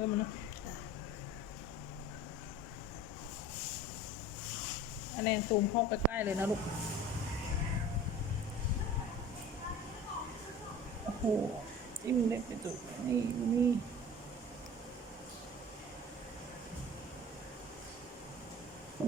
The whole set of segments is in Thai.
ริ่มนะอันนี้ซูมเข้าไปใกล้เลยนะลูก โอ้โหจิ้มเล็บไปจุดนี่นี่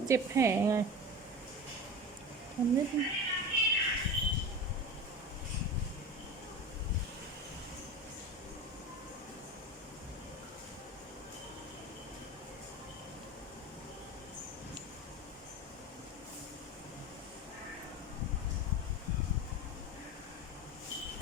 เจ็บแผลไงทำนิด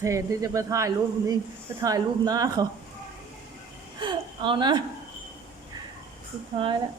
แทนที่จะไปถ่ายรูปนี่ไปถ่ายรูปหน้าเขา เอานะ สุดท้ายแล้ว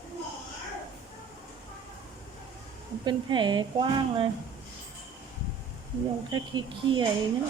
มันเป็นแผลกว้างไงยังแค่เคียๆเองเนี่ย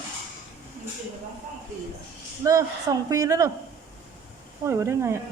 เลิกสองปีแล้วเหรอปล่อยไว้ได้ไงอะ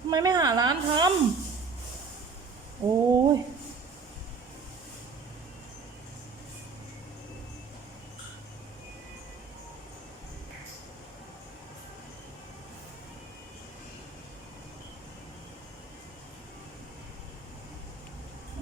ทำไมไม่หาร้านทำ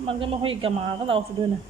มันก็ไม่ค่อยกระมาก็เราซะด้วยนะ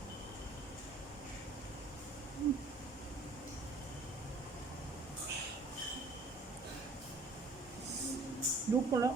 ยุบหมดแล้ว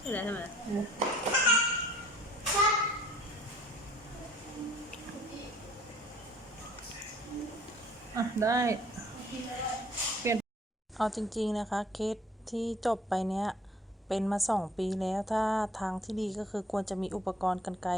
เห็นแล้วใช่ไหมอะ ได้ เปลี่ยน เอาจริง ๆ นะคะ เคสที่จบไปเนี้ย เป็นมาสองปีแล้วถ้าทางที่ดีก็คือควรจะมีอุปกรณ์กันไกร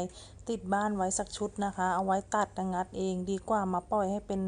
ติดบ้านไว้สักชุดนะคะ เอาไว้ตัดงัดเองดีกว่ามาปล่อยให้เป็น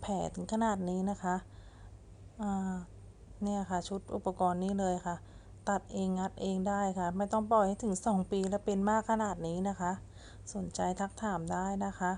แผลถึงขนาดนี้นะคะเนี่ยค่ะชุดอุปกรณ์นี้เลยค่ะ ตัดเองงัดเองได้ค่ะ ไม่ต้องปล่อยให้ถึงสองปีแล้วเป็นมากขนาดนี้นะคะ สนใจทักถามได้นะคะ